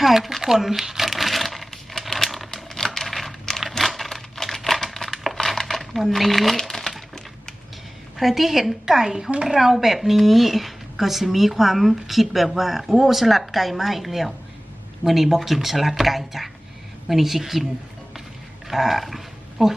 ทายทุกคน วันนี้ ใครที่เห็นไก่ของเราแบบนี้ ก็จะมีความคิดแบบว่า โอ้สลัดไก่มาอีกแล้วเมื่อนี้บอกกินสลัดไก่จ้ะเมื่อนี้ชิกินอ่าโอ้ย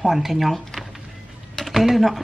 หอนเทยองเอ้เลยเนาะ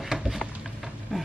อืม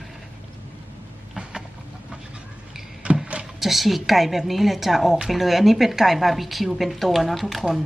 จะฉีกไก่แบบนี้เลยจะออกไปเลย อันนี้เป็นไก่บาร์บีคิวเป็นตัวเนาะทุกคน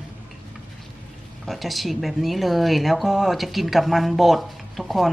ก็จะฉีกแบบนี้เลย แล้วก็จะกินกับมันบดทุกคน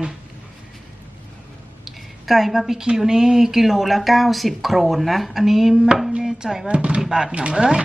ไก่บาร์บีคิวนี่กิโลละเก้าสิบโครนนะ อันนี้ไม่แน่ใจว่ากี่บาทหนองเอ้ย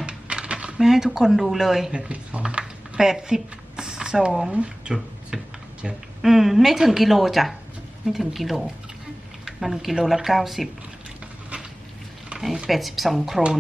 ไม่ให้ทุกคนดูเลยแปดสิบสองแปดสิบสองจุดสิบเจ็ดอืม ไม่ถึงกิโลจ้ะ ไม่ถึงกิโล มันกิโลละเก้าสิบ ให้แปดสิบสองโครน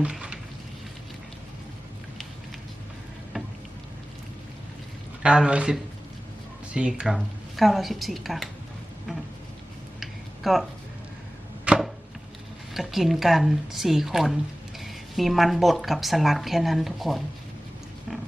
เก้าร้อยสิบสี่กรัม เก้าร้อยสิบสี่กรัมอืมก็ จะกินกันสี่คน มีมันบดกับสลัดแค่นั้นทุกคนอืม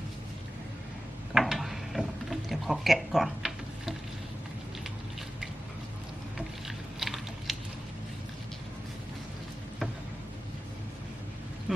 ก็เดี๋ยวขอแกะก่อน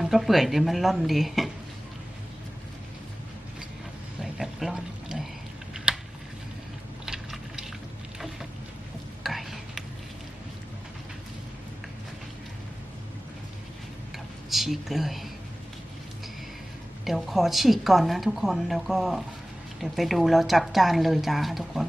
มันก็เปื่อยดีมันร่อนดี เปื่อยแบบร่อนเลยไก่กับฉีกเลย เดี๋ยวขอฉีกก่อนนะทุกคนแล้วก็เดี๋ยวไปดูแล้วจัดจานเลยจ้าทุกคน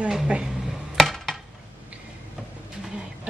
ง่ายไปง่ายไป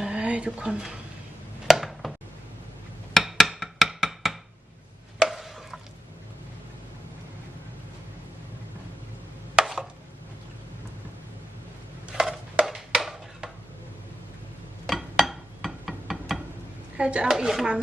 ทุกคน ใครจะเอาอีกมัน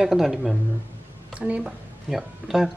Jag kan ta lite med mig. อันนี้บอก Ja, tack.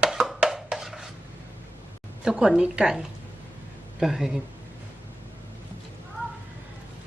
ทุกคนนี่ไก่ Bye.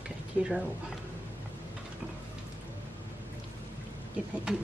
ไก่ที่เรากินให้อิ่ม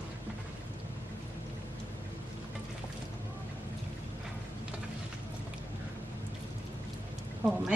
พอไหม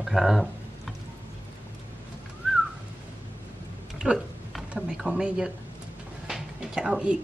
Okej. อุ๊ยทำไมของแม่เยอะเดี๋ยว จะเอาอีก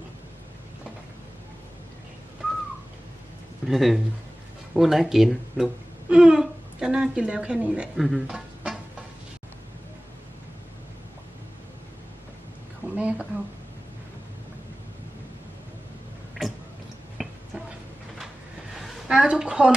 Åh, nej, gin. Nu. อืมจะน่ากินแล้วแค่นี้แหละ Mhm. ของแม่ก็เอาอ้าวทุกคน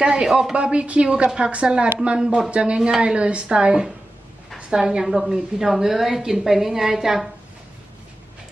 ไก่อบบาร์บีคิวกับผักสลัดมันบดจะง่าย ๆ เลยสไตล์ สไตล์อย่างดอกนี้พี่น้องเอ้ยกินไปง่าย ๆจ้ะ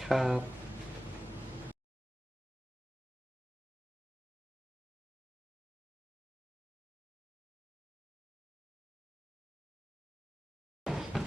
ครับ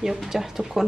ยกจ้ะทุกคน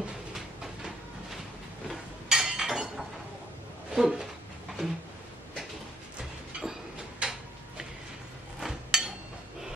อุ๊ย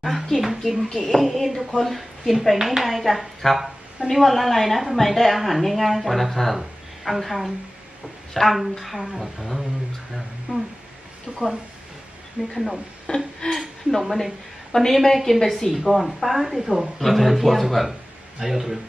อะกินกินกินทุกคนกินไปง่ายๆจ้ะครับ วันนี้วันอะไรนะทำไมได้อาหารง่ายๆจัวันอังคารอังคารใช่ อังคารวันอังคารอืมทุกคนนี่ขนม ขนมมาเนี่ยวันนี้แม่กินไปสี่ก้อนป้าติโถกิน Varför มื้อ är เที่ย på ง sig själv? Nej, jag tror det.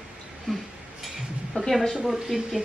โอเคมาชูบูกินกิน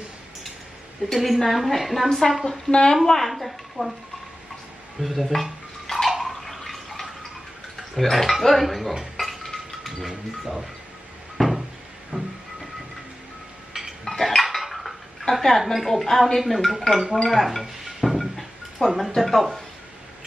เดี๋ยวจะรินน้ำให้น้ำซับก่อนน้ำหวานจ้ะทุกคน Du får ta först. Ska vi allt Oj. på en gång? Ja, lite allt. อากาศ อากาศมันอบอ้าวนิดหนึ่งทุกคนเพราะว่าฝนมันจะตก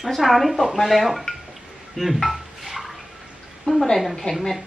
เมื่อเช้านี่ตกมาแล้ว Mm. มันมาได้น้ำแข็งแมท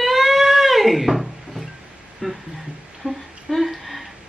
Nej!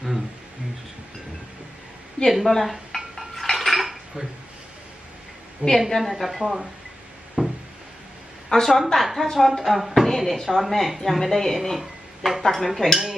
Mm. เย็นบ่ล่ะ Oj. เปลี่ยนกันนะกับพ่อ เอาช้อนตักถ้าช้อนเอออันนี้เนี่ยช้อนแม่ยังไม่ได้อันนี้เดี๋ยวตักน้ำแข็งให้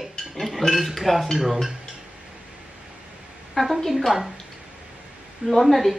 Men du är så kräsen bro. อะต้องกินก่อน ล้นน่ะดิ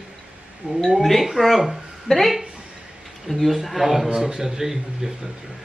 Drick bro! ดริก Men just det här Ja, bro. jag ska också jag dricker inte giftet tror jag.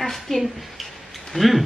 อะกินอืม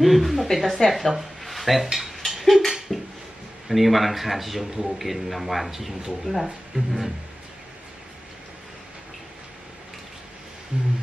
อืมมันเป็นตะแซ่บดอกเต็ดวันนี้วันอังคารชีชมพูกินน้ำหวานชีชมพูล่ะ Mhm. Mm.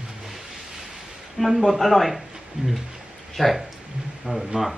มันบดอร่อย Mm. Tjej. อร่อยมาก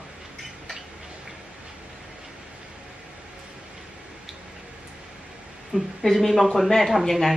อืมเดี๋ยวจะมีบางคนแม่ทำยังไง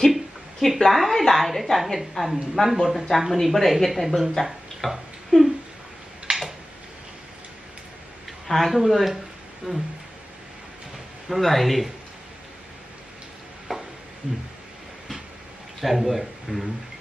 คลิปคลิปหลายหลายแล้วจ้ะเห็ดอันมันบดนะจ๊ะมันนี้บ่ได้เห็ดในเบิงจ้ะ Ja. หาดูเลย Mm. Men dejlig. Mm. Självbör. อืม Mm.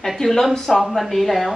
แต่จิวเริ่มซ้อมวันนี้แล้ว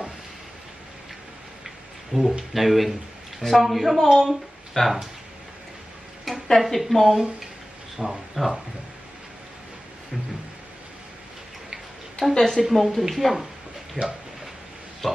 อู้ในเวงสองชั่วโมง Fem. ตั้งแต่สิบโมงสอง Ja. Mhm. ตั้งแต่สิบโมงถึงเที่ยง Ja. Så.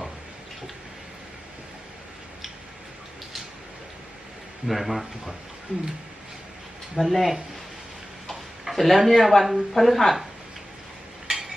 เหนื่อยมากทุกคน อืม วันแรก เสร็จแล้วเนี่ยวันพฤหัส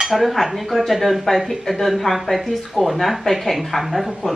พฤหัสนี่ก็จะเดินไปที่เดินทางไปที่สโกตนะ ไปแข่งขันนะทุกคน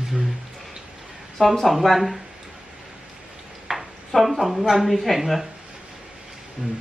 Mhm. ซ้อมสองวัน ซ้อมสองวันมีแข่งเลยอืม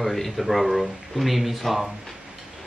Oj, inte bra bro. พรุ่งนี้มีซ้อม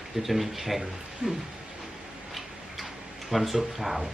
เดี๋ยวจะมีแข่งอืมวันศุกร์เสาร์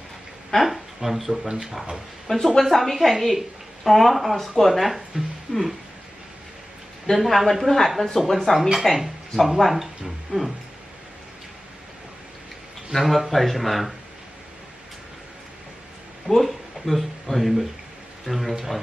ฮะวันศุกร์วันเสาร์วันศุกร์วันเสาร์มีแข่งอีก อ๋ออ๋อสโกตนะ อืม เดินทางวันพฤหัสวันศุกร์วันเสาร์มีแข่งสองวัน อืม อืม När var Paris med? บูธ Buss. โอ้ยบุส Mm, oj.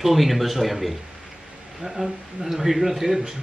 ทูวินบุสโอยังบิล Men men hyrde du den tredje bussen?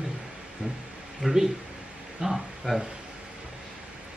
Mm. Var det vi? Ja. Ja.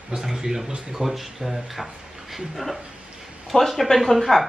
Fast han skulle hyra en buss till. โค้ชจะขับโค้ชจะเป็นคนขับ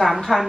สามคัน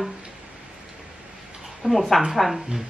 ทั้งหมดสามคัน อืม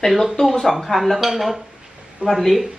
เป็นรถตู้สองคัน แล้วก็รถวันลิฟต์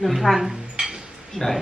หนึ่งคัน ใช่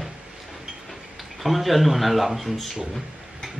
เขามันจะหนุนอารมณ์สูงสูง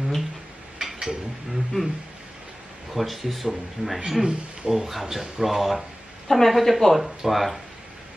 Mm. สูง Mm. อืม โค้ชที่สูงใช่ไหมอืม โอ้เขาจะกรอดทำไมเขาจะโกรธกว่า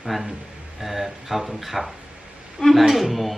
มันเอ่อเขาต้องขับอืมหลายชั่วโมง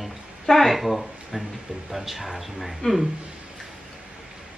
ใช่ แล้วก็มันเป็นตอนเช้าใช่ไหม อืม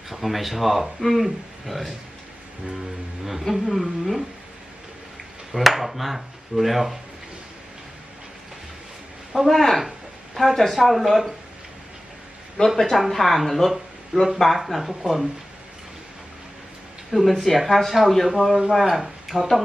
เขาก็ไม่ชอบอืม Oj. อืมอือหือเขาชอบมากรู้แล้ว เพราะว่าถ้าจะเช่ารถ รถประจำทางอะรถรถบัสนะทุกคน คือมันเสียค่าเช่าเยอะเพราะว่าเขาต้อง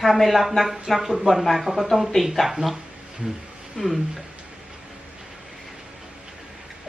ถ้าไม่รับนักนักฟุตบอลมาเขาก็ต้องตีกลับเนาะอืม อืม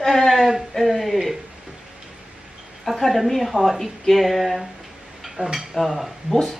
เออเออ Academy har ikke uh, uh, buss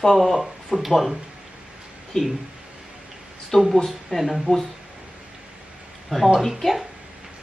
for fotball team. Stor buss, mener buss. Har ikke.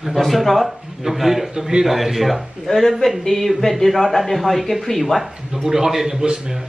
Det er så rart. De hyr, de hyr alltid från. Det er veldig, veldig rart at de har ikke privat. De borde ha en egen buss med,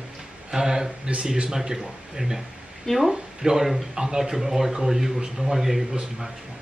äh, med Sirius-märke på. Är du med? Jo, För det har de andra klubbar, AIK och Djurgården, de har en egen buss med märke på.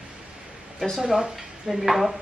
det er så rart. Veldig rart.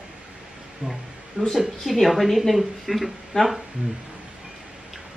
รู้สึกขี้เหนียวไปนิดนึงเนาะอืม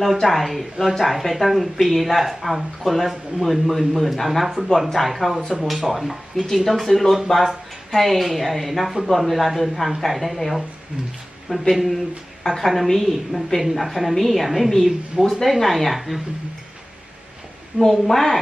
เราจ่ายเราจ่ายไปตั้งปีละเอาคนละหมื่นหมื่นหมื่นเอานักฟุตบอลจ่ายเข้าสโมสรจริงๆต้องซื้อรถบัสให้ไอ้นักฟุตบอลเวลาเดินทางไกลได้แล้ว อืม มันเป็นอะคา a มีมันเป็นอะคา a มีอะ ไม่มีบูสได้ไงอะ งงมาก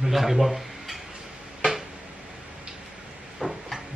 Men det är bara...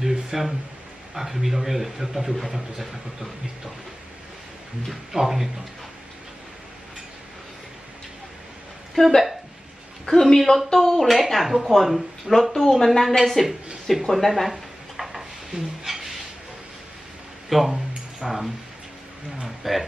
Det är fem akademilag är det. 13, 14, 15, 16, 17, 19. 18, 19. คือแบบ คือมีรถตู้เล็กอะ ทุกคน รถตู้มันนั่งได้สิบสิบคนได้ไหมจองสามห้าแปด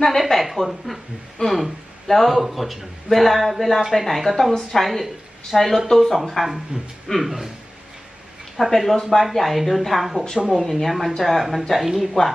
นั่งได้แปดคน อืม แล้วโค้ชหนึ่งเวลาเวลาไปไหนก็ต้องใช้ใช้รถตู้สองคัน อืมอืม ถ้าเป็นรถบัสใหญ่เดินทางหกชั่วโมงอย่างเงี้ย มันจะมันจะไอ้นี่กว่า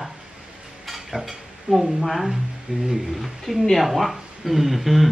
ครับงงมากอืมที่เหนียวอะอืมอืม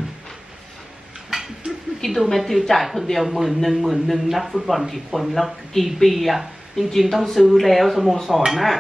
คิดดูแมทธิวจ่ายคนเดียวหมื่นหนึ่งหมื่นหนึ่งนักฟุตบอลกี่คนแล้วกี่ปีอะจริง ๆ ต้องซื้อแล้วสโมสรน่ะ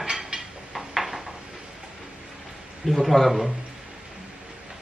Du får klaga bro.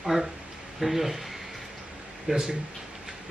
Ja, det gör jag. Dressing.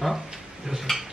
Ja. Dressing.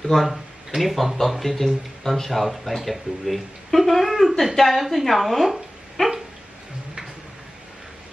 ทุกคนอันนี้ฝนตกจริงๆ ตอนเช้าไปเก็บดูเลยติดใจแล้วสิหยอง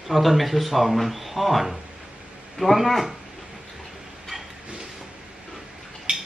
เอาต้นแมทธิวซองมันห้อน ร้อนมาก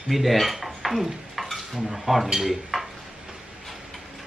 มีแดดอืมมันห้อนดี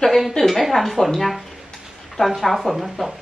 ตัวเองตื่นไม่ทันฝนไงตอนเช้าฝนมันตก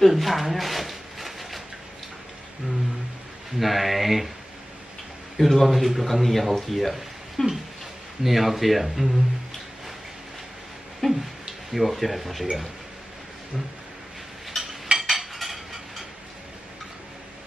ตื่นสายอะอืมไหน Jo, det var kanske klockan nio, halv tio. นี่เอาเทียม Mm. ยูออกเทียมมาชิกัน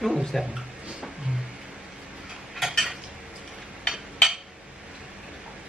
Jo, stämmer.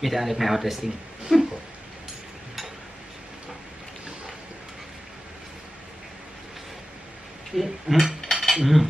Lite ärligt med dressing. Mm. Mm.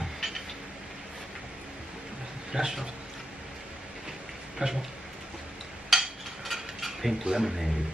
Pink lemonade.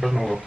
Först något.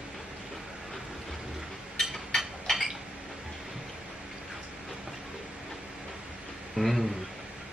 Mm.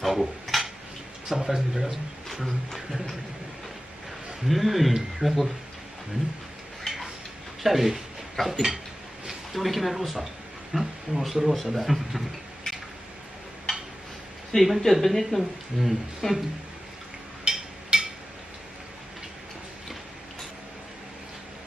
Ja, god. Samma färg som du alltså? Mm. Varsågod. Mm. Kärlek. Kaptig. Det var mycket mer rosa. Mm. Det var så rosa där. สีมันจื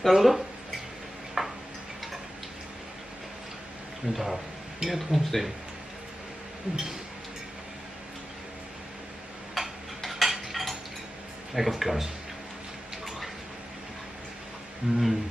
ดไปนิดนึง Mm. แล้วรู้ Nu tar jag. Det är inte konstigt. Jag kan förklara. Mm.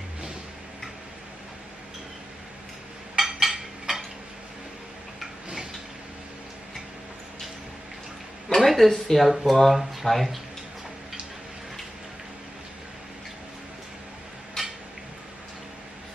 Man vet inte sel på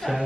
thai. Sel.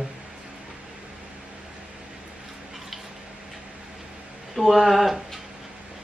ตัว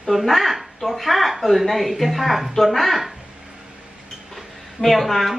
ตัวหน้า ตัวท่าเออในอีกท่าตัวหน้า แมวน้ Mjölnamn.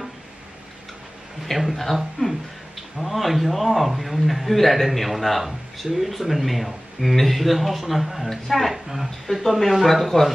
ำอืม Ah, ja, mjölnär. Hur är det mjölnamn? Ser ut som en mjäl. Nej. För den har såna här. ใช่เป็นตัวแมว För น้ att ทุกคน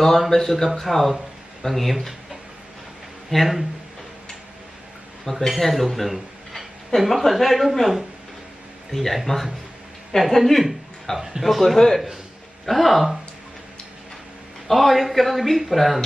ตอนไปซื้อกับข้าวบางนี้เห็นมะเขือเทศลูกหนึ่งำ เห็นมะเขือเทศลูกหนึ่งที่ใหญ่มากแต่ท่านยืนครับมะเขือเทศ Jaha. Ja, jag skickade aldrig bild på den.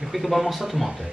Jag skickar bara massa tomater.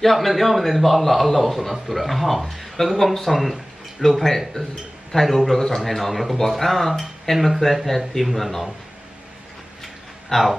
Ja, men, ja, men det var alla, alla var sådana stora. Jaha. แล้วก็ผมส่งรูปให้ถ่ายรูปแล้วก็ส่งให้น้องแล้วก็บอกอ้าวเห็นมะเขือเทศที่เหมือนน้องอ้าว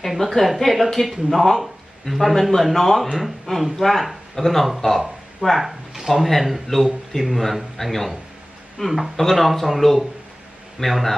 เห็นมะเขือเทศแล้วคิดถึงน้องอือฮึ ว่ามันเหมือนน้อง อืมอืมว่า แล้วก็น้องตอบว่า พร้อมเห็นรูปที่เหมือนอันยองอืมแล้วก็น้องส่งรูปแมวน้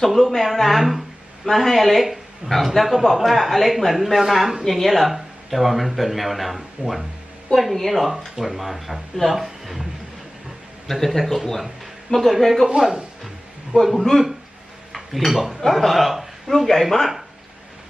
ส่งรูปแมวน้ำมาให้อเล็กำครับ แล้วก็บอกว่าอเล็กเหมือนแมวน้ำอย่างเงี้ยเหรอแต่ว่ามันเป็นแมวน้ำอ้วนอ้วนอย่างเงี้ยเหรออ้วนมากครับ เหรอมะเขือเทศก็อ้วนมะเขือเทศก็อ้วนอ้วนคุณลูกนี่บอกลูกใหญ่มาก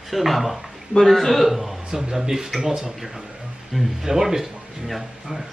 ซื้อมาบอกบริสุทธิ์ Som så här bifftomat som man brukar kalla det. Ja. อืม Eller var det bifftomat? Ja. Ah, ja.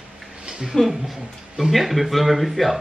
De heter biff och de är biffiga.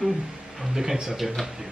อืม Ja, Du kan inte säga att det är nattiga.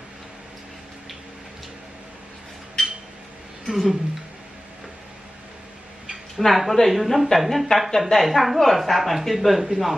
ขนาดก็ได้อยู่น้ำกันยังกัดกันได้ทางโทรศัพท์อะคิดเบิ่งพี่น้อง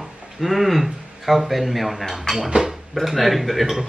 Mm. เขาเป็นแมวน้ำอ้วน Berätta när jag ringde dig bro.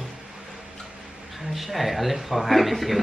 ใช่ใช่อเล็กพอไฮเมทิว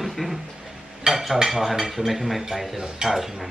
ถ้าเขาทอไฮเมทิวไม่ทำไมไปจะกับข้าวใช่ไหม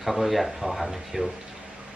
เขาก็อยากทอไฮเมทิว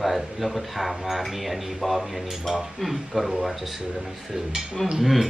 ว่าแล้วก็ถามว่ามีอันนี้บอมีอันนี้บออืมก็รู้ว่าจะซื้อหรือไม่ซื้อ อืม อืม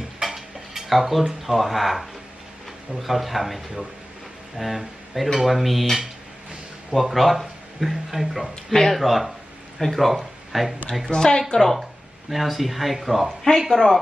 เขาก็ทอหาแล้วเขาทำเมทิวเอ่อไปดูว่ามีหัวกรอด Hej Graf. ไฮกรอด Hej Graf. ไฮไฮกรอดไส้กรอกไม่เอาสิไฮกรอบให้กรอก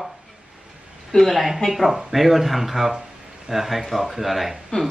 คืออะไร ให้กรอก ไม่รู้ทางเขาเอ่อไฮกรอบคืออะไรอืม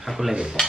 เขาก็เลยบอก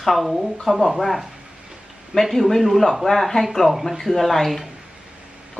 เขาเขาบอกว่า แมทธิวไม่รู้หรอกว่าให้กรอกมันคืออะไร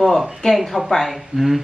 ก็แกล้งเขาไป อืม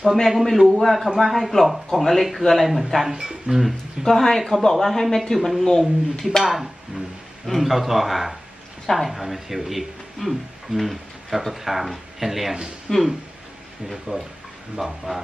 เพราะแม่ก็ไม่รู้ว่าคำว่าให้กรอกของอเล็กคืออะไรเหมือนกัน อืม ก็ให้เขาบอกว่าให้แมทธิวมันงงอยู่ที่บ้าน อืมอืมเขาทอหาใช่ How I Met You อีก อืม อืมแล้วก็ถามเห็นเรียงอืม แล้วก็บอกว่า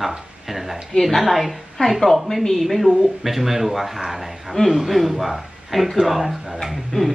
อ้าวเห็นอะไรเห็นอะไร ให้กรอกไม่มีไม่รู้ไม่ใช่ไม่รู้ว่าหาอะไรครับอืมไม่รู้ว่าให้มันคือกรอกอะไรคืออะไร อืม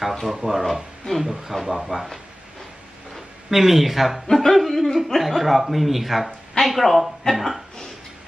เขาก็กลัวหรอกอืมเขาบอกว่า ไม่มีครับให้กรอกไม่มีครับ ให้กรอกอืม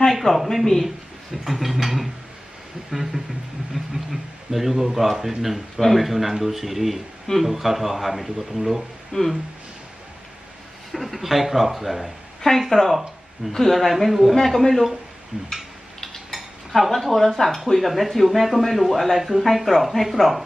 ให้กรอกไม่มี ไม่รู้ก็กรอกนิดนึงเพราะว่าไม่ทุนังดูซีรีส์อืม แล้วเขาโทรหาไม่ทุกก็ต้องลุกอืมให้กรอกคืออะไร ให้กรอก อืม คืออะไรไม่รู้แม่ก็ไม่รู้อืม เขาก็โทรศัพท์คุยกับแมทธิวแม่ก็ไม่รู้อะไรคือให้กรอกให้กรอก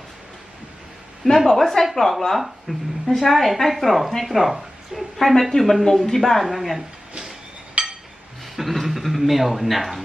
แม่บอกว่าไส้กรอกเหรอ ไม่ใช่ ให้กรอกให้กรอก ให้แมทธิวมันงงที่บ้านว่างั้นแมวหนาม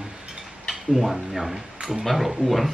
อ้วนเหนียวไหม Gumman och ån.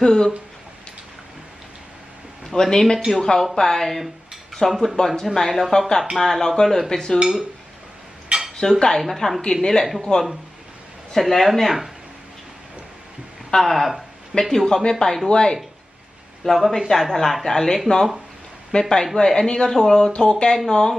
คือ วันนี้แมทธิวเขาไปซ้อมฟุตบอลใช่ไหม แล้วเขากลับมาเราก็เลยไปซื้อ ซื้อไก่มาทำกินนี่แหละทุกคน เสร็จแล้วเนี่ยอ่าแมทธิวเขาไม่ไปด้วย เราก็ไปจ่ายตลาดกับอเล็กเนาะไม่ไปด้วย อันนี้ก็โทรโทรแกล้งน้อง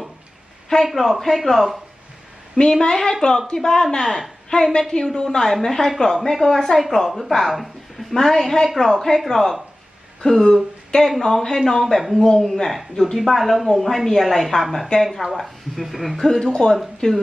ให้กรอกให้กรอก มีไหมให้กรอกที่บ้านน่ะ ให้แมทธิวดูหน่อยไม่ให้กรอกแม่ก็ว่าไส้กรอกหรือเปล่า ไม่ให้กรอกให้กรอก คือแกล้งน้องให้น้องแบบงงอะ อยู่ที่บ้านแล้วงงให้มีอะไรทำอะ แกล้งเขาอะ คือทุกคนคือ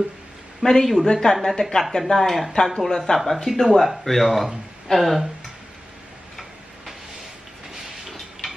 ไม่ได้อยู่ด้วยกันนะแต่กัดกันได้อะ ทางโทรศัพท์อะคิดดูอะ Och jag... เออ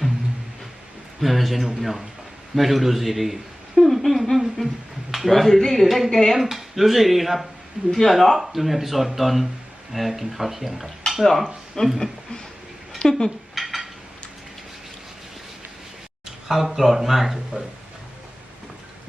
เออ สนุกเนาะไม่ดูดูซีรีส์ดูซีรีส์หรือเล่นเกมดูซีรีส์ครับเชื่อเหรอดูในเอพิโซดตอนเอ่อกินข้าวเที่ยงครับเหรอข้าวโกรธมากทุกคน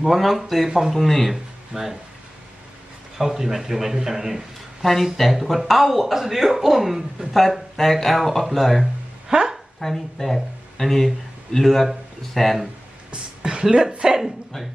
Var något i Pomton ni? ไม่ข้าวตีแมทธิวไม่ใช่ใช่ไหมนี่ Tiny Tag, du kan... Au! Alltså det är ju ont! Fat Tag, au, och lör. ฮะ Tiny Tag. Är ni löt sen? เลือดเส้น Oj.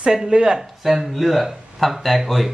เส้นเลือด Sen löt. Tam Tag, oj.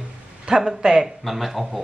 ถ้ามันแตก Men men, oho.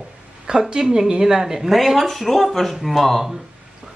เขาจิ้มอย่างนี้นะเนี่ย Nej, han slår först ma.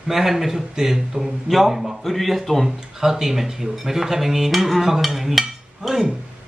Men jag hade med tutti de Ja, och det är jätteont. ข้าวตีแมทธิวแมทธิวทำอย่างนี้อืมอืม เขาก็ทำอย่างนี้เฮ้ย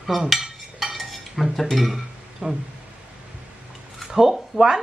อืม Men tapp i อืมทุกวัน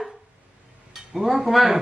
Åh, kom här.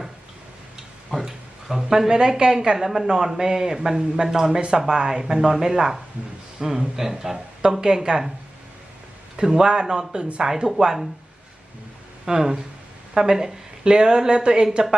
Oj. ข้าวตีมันไม่ได้แกล้งกันแล้วมันนอนไม่ มันมันนอนไม่สบาย มันนอนไม่หลับ อืมอืมแกล้งกันต้องแกล้งกัน ถึงว่านอนตื่นสายทุกวันเออถ้าไม่ได้แล้วแล้วตัวเองจะไป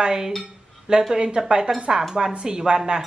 แล้วตัวเองจะไปตั้งสามวันสี่วันนะ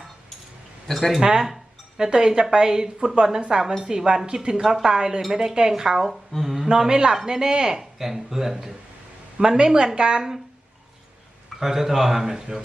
Jag ska ringa. ฮะแล้วตัวเองจะไปฟุตบอลทั้งสามวันสี่วัน คิดถึงเขาตายเลยไม่ได้แกล้งเขา Mm. นอนไม่หลับแน่แกล้งเพื่อนสิๆมันไม่เหมือนกันเขาจะโทรหาแมทธิว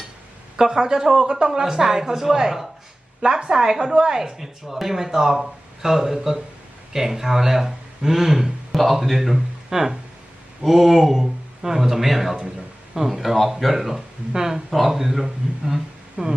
ก็เขาจะโทรก็ต้องรับสายเขาด้วย รับสายเขาด้วย ยังไม่ตอบเขาเออก็แกล้งเขาแล้ว อืม Ta alltid ditt rum. อ่า Oh. อืมเขาจะไม่ให้เราจริงอืม Ja, gör det då. อืม Ta alltid ditt rum. Mm. อืมอืม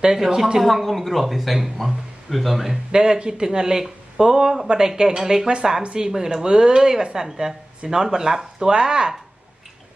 แต่ก็ Ja, คิด han, ถึง han kommer gråta i säng, va? Utan mig. เด้อคิดถึงอเล็กโอ้บ่ได้แก่งอเล็กมาสามสี่มือแล้วเว้ยว่าสั่นจ้ะสินอนบ่หลับตัว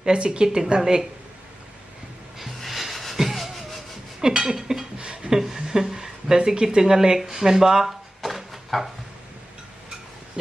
เดี๋ยวสิคิดถึงอเล็ก เดี๋ยวสิคิดถึงอเล็กแม่นบ่ Tack.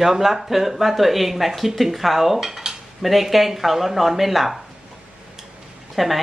ยอมรับเถอะว่าตัวเองนะคิดถึงเขา ไม่ได้แกล้งเขาแล้วนอนไม่หลับ ใช่ไหม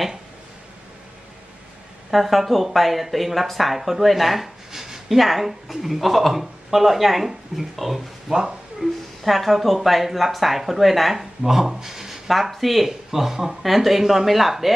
ถ้าเขาโทรไปน่ะตัวเองรับสายเขาด้วยนะหยัง Åh. พอเลาะหยัง Åh. ๆว่าถ้าเขาโทรไปรับสายเขาด้วยนะบอกรับสิบอกนั้นตัวเองนอนไม่หลับเด้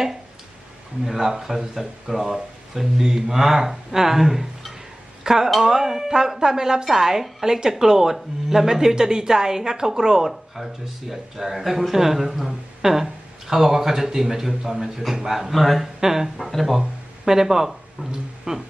เขาไม่รับเขาจะกรอดเป็นดีมาก อ่าเขาอ๋อถ้าถ้าไม่รับสายอเล็กจะโกรธ อืม แล้วแมทธิวจะดีใจถ้าเขาโกรธ เขาจะเสียใจ Jag kommer slå den här. เออเขาบอกว่าเขาจะตีแมทธิวตอนแมทธิวถึงบ้าน Nej, เออ är det bara? ไม่ได้บอก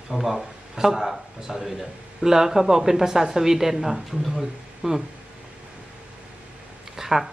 เขาบอกภาเขาษาภาษาสวีเดนแล้วเขาบอกเป็นภาษาสวีเดนเหรอ Tror inte har อืมครับ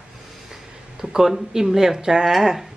ทุกคนอิ่มแล้วจ้า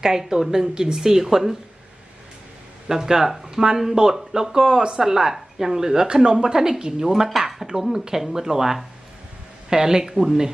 ไก่ตัวหนึ่งกินสี่คน แล้วก็มันบดแล้วก็สลัดยังเหลือขนมว่าท่านได้กินอยู่มาตากพัดลมมันแข็งมืดแล้ววะแผลเล็กอุ่นเนี่ย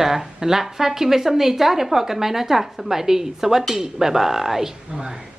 จ้ะนั่นละฝากคลิปไว้สำนีจ้าเดี๋ยวพอกันไหมนะจ้ะสบายดี สวัสดี บ๊ายบายบาย